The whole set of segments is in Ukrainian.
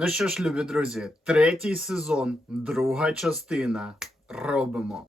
Ну що ж, любі друзі, третій сезон, друга частина. Робимо.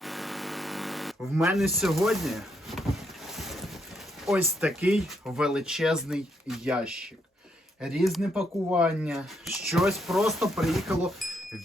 В мене сьогодні ось такий величезний ящик. Різне пакування, щось просто приїхало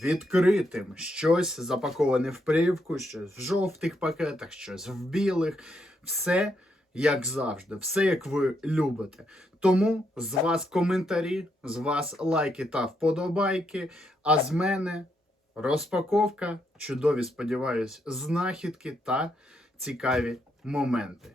відкритим, щось запаковане в плівку, щось в жовтих пакетах, щось в білих. Все як завжди, все як ви любите. Тому з вас коментарі, з вас лайки та вподобайки, а з мене розпаковка, чудові, сподіваюсь, знахідки та цікаві моменти.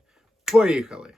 Поїхали!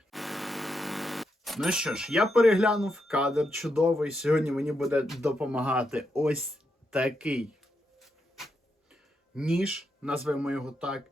Ну що ж, я переглянув кадр чудовий. Сьогодні мені буде допомагати ось такий ніж, назвемо його так.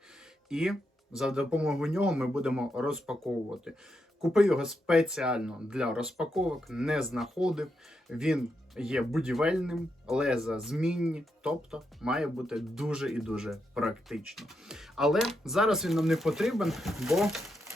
І за допомогою нього ми будемо розпаковувати. Купив його спеціально для розпаковок, не знаходив. Він є будівельним, леза змінні, тобто має бути дуже і дуже практично. Але зараз він нам не потрібен, бо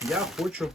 я хочу.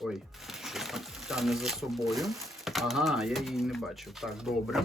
Ой, що там тягне за собою. Ага, я її не бачив. Так, добре.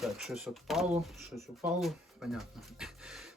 Так, щось відпало, щось упало, понятно.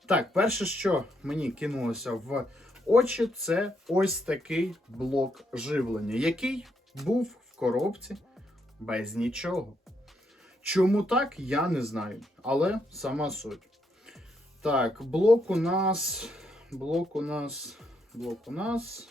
Так, перше, що мені кинулося в очі, це ось такий блок живлення, який був в коробці без нічого. Чому так, я не знаю. Але сама суть. Так, блок у нас. Блок у нас. Блок у нас.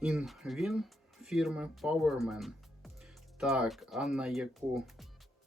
Інвін фірми Powerman. Так, а на яку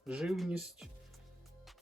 живність?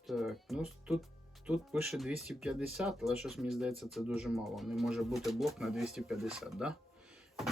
Так, ну тут Тут пише 250, але щось мені здається, це дуже мало. Не може бути блок на 250, да?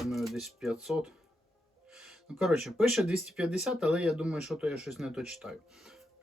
Думаю, десь 500. Ну, коротше, пише 250, але я думаю, що то я щось не то читаю.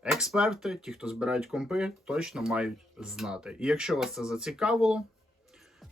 Експерти, ті, хто збирають компи, точно мають знати. І якщо вас це зацікавило,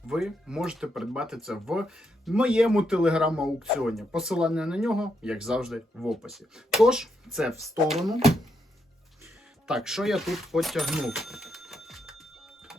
ви можете придбати це в моєму телеграм-аукціоні. Посилання на нього, як завжди, в описі. Тож, це в сторону. Так, що я тут потягнув?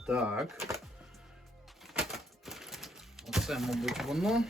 Так. Оце, мабуть, воно.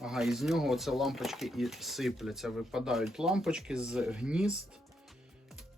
Ага, із нього оце лампочки і сипляться. Випадають лампочки з гнізд.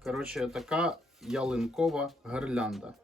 Коротше, така ялинкова гирлянда.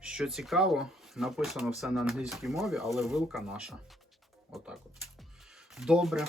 Що цікаво, написано все на англійській мові, але вилка наша. Отак от. Добре.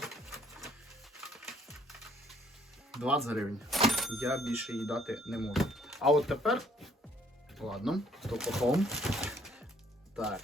20 гривень. Я більше їй дати не можу. А от тепер Ладно, то. Так,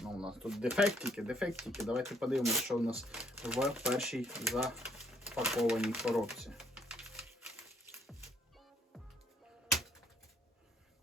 ну у нас тут дефектики, дефектики. Давайте подивимося, що у нас в першій запакованій коробці.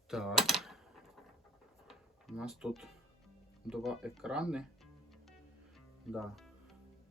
Так. У нас тут два екрани. Да,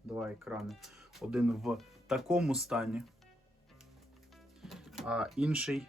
два екрани. Один в такому стані, а інший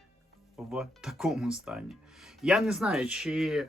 в такому стані. Я не знаю, чи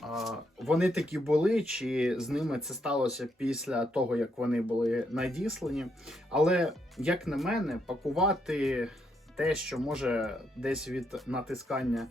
а, вони такі були, чи з ними це сталося після того, як вони були надіслані. Але, як на мене, пакувати те, що може десь від натискання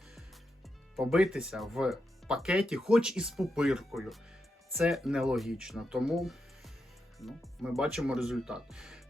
побитися в пакеті, хоч і з пупиркою, це нелогічно. Тому ну, ми бачимо результат.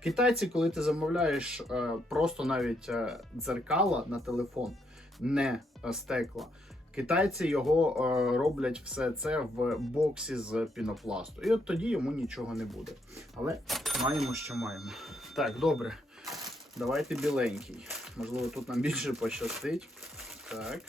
Китайці, коли ти замовляєш е, просто навіть е, дзеркала на телефон, не стекла. Китайці його е, роблять все це в боксі з пінопласту. І от тоді йому нічого не буде. Але маємо, що маємо. Так, добре. Давайте біленький. Можливо, тут нам більше пощастить. Так.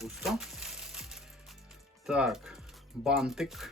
Пусто. Так, бантик.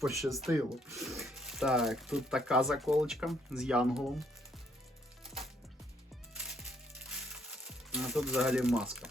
Пощастило. Так, тут така заколочка з янголом. А тут взагалі маска.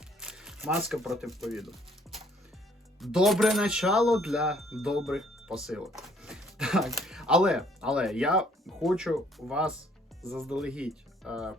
Маска проти ковіду. Добре начало для добрих посилок. Так, але, але я хочу вас заздалегідь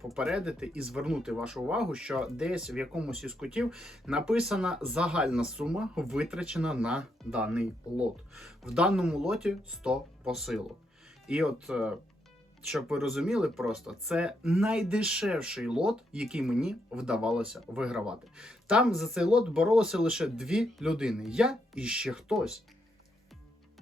попередити і звернути вашу увагу, що десь в якомусь із кутів написана загальна сума, витрачена на даний лот. В даному лоті 100 посилок. І от, е, щоб ви розуміли, просто це найдешевший лот, який мені вдавалося вигравати. Там за цей лот боролося лише дві людини: я і ще хтось.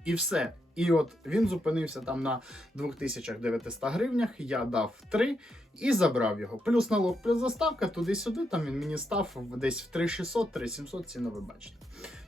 І все. І от він зупинився там на 2900 гривнях, я дав 3 і забрав його. Плюс налог, плюс заставка, туди-сюди, там він мені став десь в 3600, 3700, ціну ви бачите.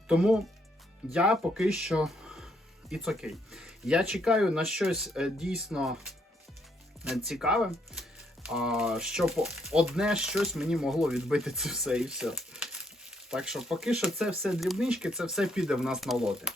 Тому я поки що it's окей. Я чекаю на щось е, дійсно е, цікаве, щоб одне щось мені могло відбити це все і все. Так що поки що це все дрібнички, це все піде в нас на лоти.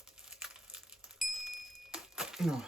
Ну.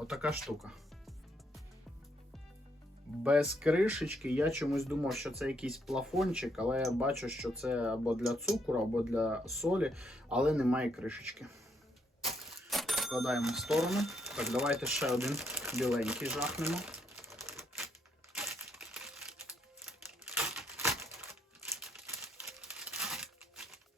Отака штука. Без кришечки я чомусь думав, що це якийсь плафончик, але я бачу, що це або для цукру, або для солі, але немає кришечки. Складаємо в сторону. Так, давайте ще один біленький жахнемо.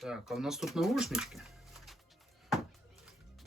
Так, а в нас тут наушнички.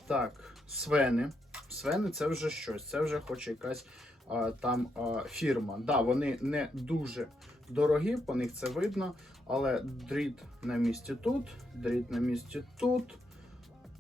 Так, свени. Свени це вже щось. Це вже хоч якась а, там а, фірма. Да, вони не дуже дорогі, по них це видно. Але дріт на місці тут, дріт на місці тут.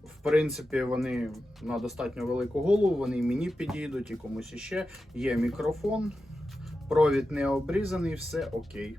В принципі, вони на достатньо велику голову, вони і мені підійдуть, і комусь іще. Є мікрофон, провід не обрізаний, все окей.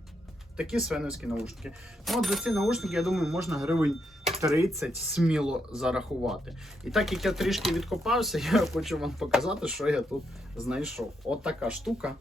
Такі свеновські наушники. Ну, от за ці наушники, я думаю, можна гривень 30 сміло зарахувати. І так як я трішки відкопався, я хочу вам показати, що я тут знайшов. От така штука.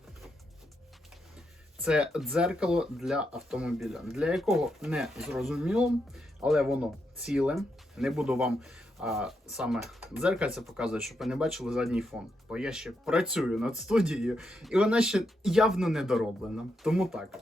Це дзеркало для автомобіля, для якого не зрозуміло, але воно ціле. Не буду вам а, саме дзеркальце показувати, щоб ви не бачили задній фон. Бо я ще працюю над студією, і вона ще явно не дороблена. Тому так.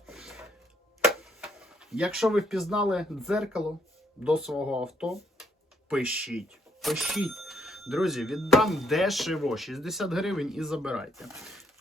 Якщо ви впізнали дзеркало до свого авто, пишіть. Пишіть. Друзі, віддам дешево. 60 гривень і забирайте.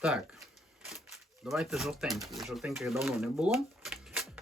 Так. Давайте жовтенький. Жовтеньких давно не було.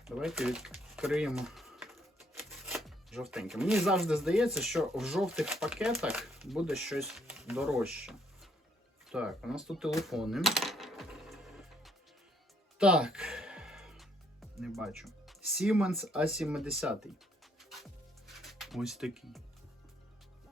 Давайте відкриємо жовтеньке. Мені завжди здається, що в жовтих пакетах буде щось дорожче. Так, у нас тут телефони. Так. Не бачу. Siemens A70. Ось такий.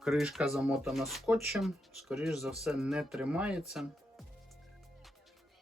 Кришка замотана скотчем. Скоріш за все, не тримається.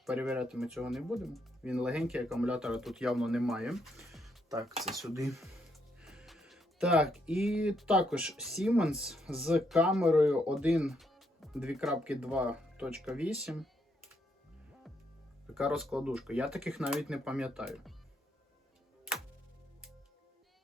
Перевіряти ми цього не будемо. Він легенький, акумулятора тут явно немає. Так, це сюди. Так, і також Siemens з камерою 1.2.8. Така розкладушка. Я таких навіть не пам'ятаю.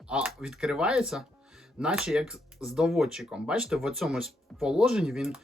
А відкривається, наче як з доводчиком. Бачите, в цьому положенні він.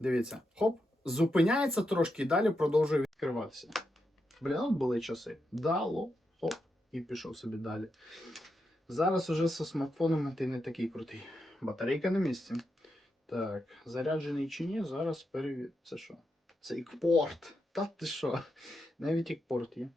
Дивіться, хоп, зупиняється трошки і далі продовжує відкриватися. Блін, от були часи. Дало, хоп, і пішов собі далі. Зараз уже зі смартфонами ти не такий крутий. Батарейка на місці. Так, заряджений чи ні, зараз перевір. Це що? Це ікпорт. Та ти що? Навіть ікпорт є.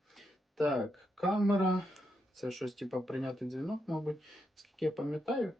Так, камера. Це щось типу прийняти дзвінок, мабуть. Скільки я пам'ятаю.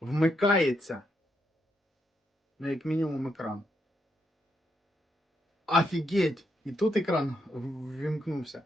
Вмикається. Ну, як мінімум, екран. Офігеть! І тут екран ввімкнувся.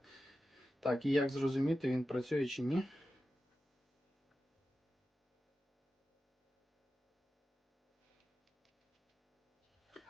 Так, і як зрозуміти, він працює чи ні?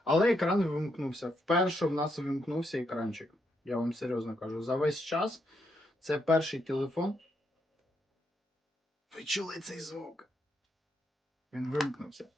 Але екран вимкнувся. Вперше в нас вимкнувся екранчик. Я вам серйозно кажу. За весь час це перший телефон. Ви чули цей звук? Він вимкнувся.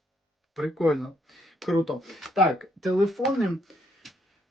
Прикольно. Круто. Так, телефони.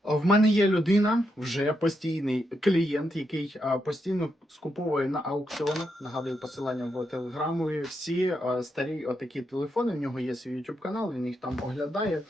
В мене є людина, вже постійний клієнт, який а, постійно скуповує на аукціонах. Нагадую посилання в телеграму. Всі а, старі отакі телефони. В нього є свій YouTube канал, він їх там оглядає.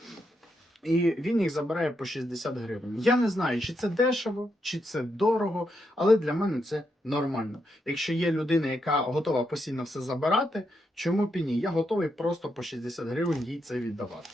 І він їх забирає по 60 гривень. Я не знаю, чи це дешево, чи це дорого, але для мене це нормально. Якщо є людина, яка готова постійно все забирати, чому б і ні? Я готовий просто по 60 гривень їй це віддавати.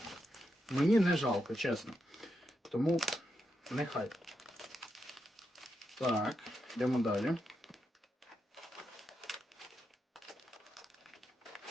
Мені не жалко, чесно. Тому нехай. Так, йдемо далі.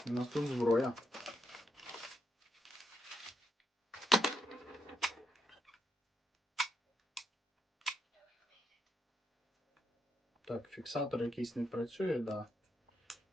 У нас тут зброя. Так, фіксатор якийсь не працює, да.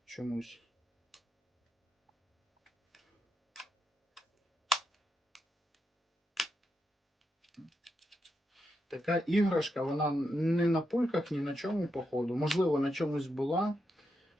Чомусь. Така іграшка, вона не на пульках, ні на чому, походу. Можливо, на чомусь була,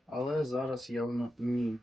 але зараз явно ні.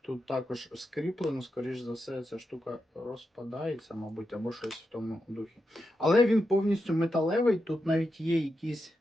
Тут також скріплено, скоріш за все, ця штука розпадається, мабуть, або щось в тому духі. Але він повністю металевий. Тут навіть є якийсь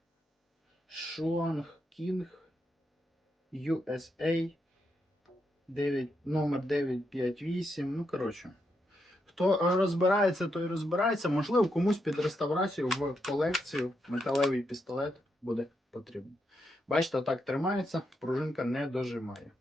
Шуанг Кінг USA 9, номер 958. Ну, коротше. Хто розбирається, той розбирається. Можливо, комусь під реставрацію в колекцію металевий пістолет буде потрібен. Бачите, так тримається, пружинка не дожимає.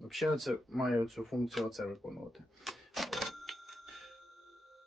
Взагалі, це має цю функцію оце виконувати.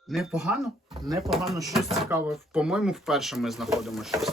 Непогано, непогано щось цікаве. По-моєму, вперше ми знаходимо щось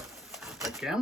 таке.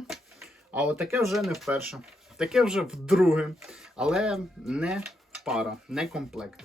А от таке вже не вперше. Таке вже вдруге. Але не пара, не комплект.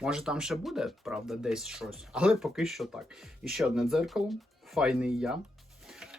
Може там ще буде, правда, десь щось. Але поки що так. І ще одне дзеркало. Файний я.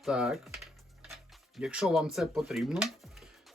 Так. Якщо вам це потрібно,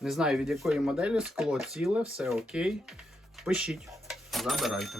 не знаю від якої моделі, скло ціле, все окей. Пишіть, забирайте.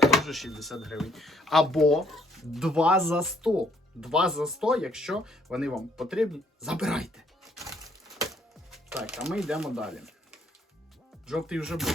Тоже 60 гривень. Або 2 за 100. 2 за 100, якщо вони вам потрібні, забирайте. Так, а ми йдемо далі. Жовтий вже був.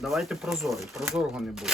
Давайте прозорий. Прозорого не було.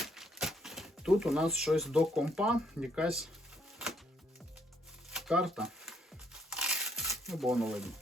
Тут у нас щось до компа, якась карта. Ну, бо воно видно.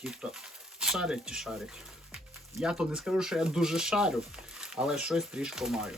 Ті, хто шарять, ті шарять. Я то не скажу, що я дуже шарю, але щось трішки маю.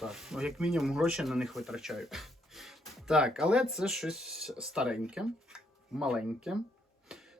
Так, ну як мінімум гроші на них витрачаю. Так, але це щось стареньке, маленьке.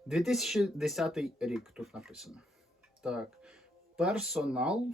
2010 рік тут написано. Так. Персонал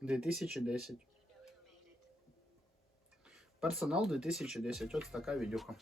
2010. Персонал 2010. Ось така відюха.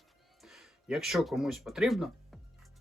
Якщо комусь потрібно,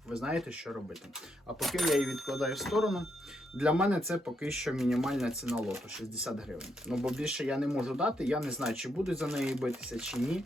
ви знаєте, що робити. А поки я її відкладаю в сторону, для мене це поки що мінімальна ціна лоту 60 гривень. Ну бо більше я не можу дати, я не знаю, чи будуть за неї битися, чи ні.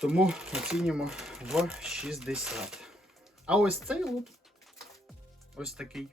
Тому оцінюємо в 60. А ось цей лот, ось такий.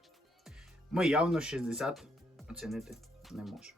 Ми явно 60 оцінити не можемо.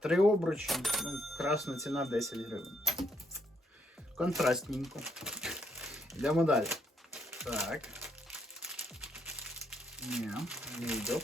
Три обручі, ну, красна ціна 10 гривень. Контрастненько. Йдемо далі. Так. Ні, не йде.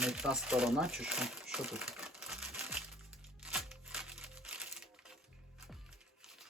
Не та сторона, чи що? Що тут?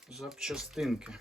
Запчастинки.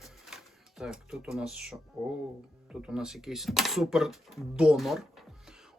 Так, тут у нас що? О, тут у нас якийсь супер донор.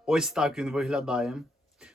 Ось так він виглядає.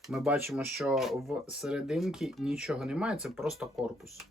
Ми бачимо, що в серединці нічого немає, це просто корпус.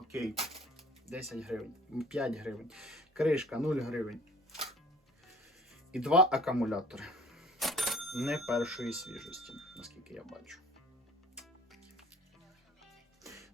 Окей. 10 гривень, 5 гривень. Кришка 0 гривень. І два акумулятори. Не першої свіжості, наскільки я бачу.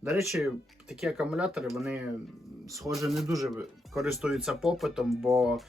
До речі, такі акумулятори, вони, схоже, не дуже користуються попитом, бо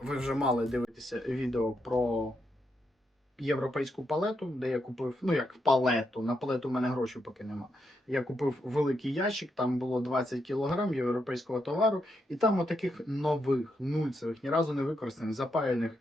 ви вже мали дивитися відео про європейську палету, де я купив, ну як палету, на палету в мене грошей поки нема. Я купив великий ящик, там було 20 кг європейського товару, і там отаких нових, нульцевих, ні разу не використаних, запаяних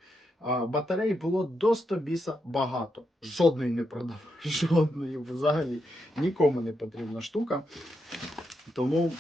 батарей було до 100 біса багато. Жодної не продав. Жодної взагалі нікому не потрібна штука. Тому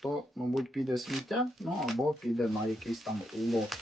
то, мабуть, піде сміття, ну або піде на якийсь там лот.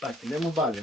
Так, йдемо далі.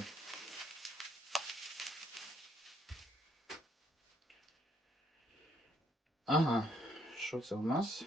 Ага, що це у нас?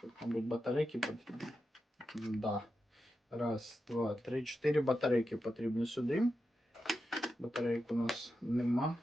Тут, мабуть, батарейки потрібні. Да. Раз, два, три, чотири батарейки потрібно сюди. Батарейок у нас нема.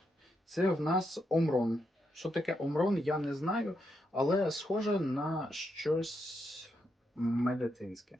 Це в нас омрон. Що таке омрон, я не знаю, але схоже на щось медицинське.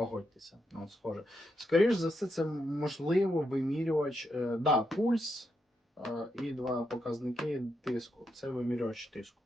Погодьтеся, ну, схоже. Скоріше за все, це можливо вимірювач. Е, да, пульс е, і два показники тиску. Це вимірювач тиску.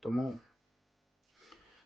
Тому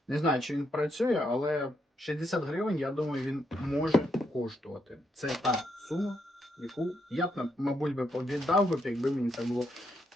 не знаю, чи він працює, але 60 гривень, я думаю, він може коштувати. Це та сума, яку я б, мабуть, би віддав би, якби мені це було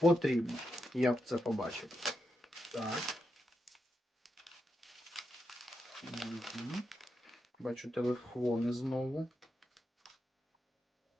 потрібно. Я б це побачив. Так. Мгм. Бачу телефони знову.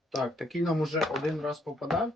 Так, такий нам уже один раз попадав.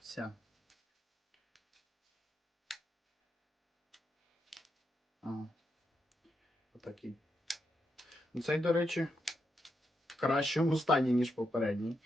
Ся. А. Отакий. Ну, Цей, до речі, в кращому стані, ніж попередній.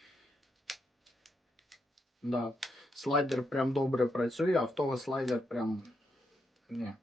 Да. Слайдер прям добре працює, а в того слайдер прям. Ні.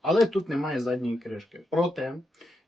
Але тут немає задньої кришки. Проте,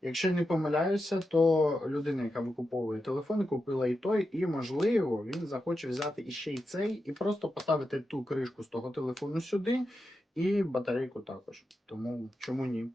якщо не помиляюся, то людина, яка викуповує телефон, купила і той, і можливо, він захоче взяти іще й цей, і просто поставити ту кришку з того телефону сюди, і батарейку також. Тому чому ні?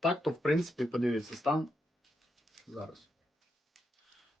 Так, то в принципі, подивіться, стан зараз.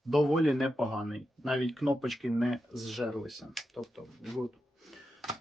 Доволі непоганий. Навіть кнопочки не зжерлися. Тобто, good.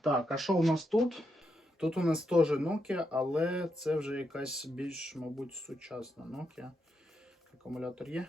Так, а що у нас тут? Тут у нас теж Nokia, але це вже якась більш, мабуть, сучасна Nokia. Акумулятор є.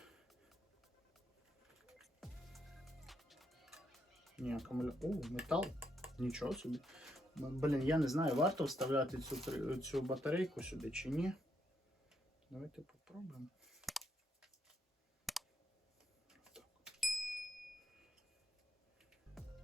Ні, акумулятор. О, метал. Нічого собі. Блін, я не знаю, варто вставляти цю, цю батарейку сюди чи ні. Давайте попробуємо.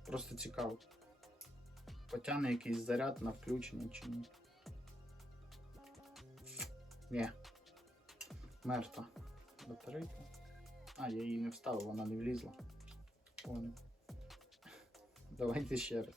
Просто цікаво. Потягне якийсь заряд на включення чи ні. Ні. Мертва батарейка. А, я її не вставив, вона не влізла. Понял. Давайте ще раз.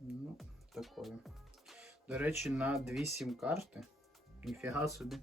Ну, такое. До речі, на дві сім-карти. Ніфіга собі.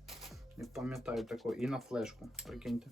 Не пам'ятаю такого. І на флешку. Прикиньте.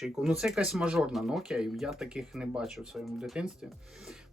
Чайку. Ну, це якась мажорна Nokia, я таких не бачив в своєму дитинстві.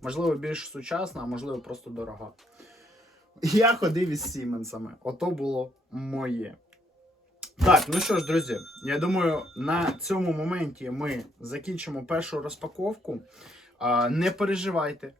Можливо, більш сучасна, а можливо, просто дорога. Я ходив із Сіменсами. Ото було моє. Так, ну що ж, друзі, я думаю, на цьому моменті ми закінчимо першу розпаковку. Не переживайте.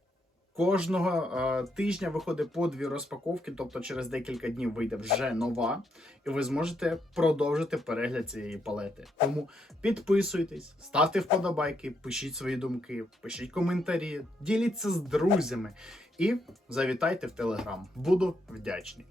Кожного а, тижня виходить по дві розпаковки, тобто через декілька днів вийде вже нова, і ви зможете продовжити перегляд цієї палети. Тому підписуйтесь, ставте вподобайки, пишіть свої думки, пишіть коментарі, діліться з друзями і завітайте в Телеграм. Буду вдячний.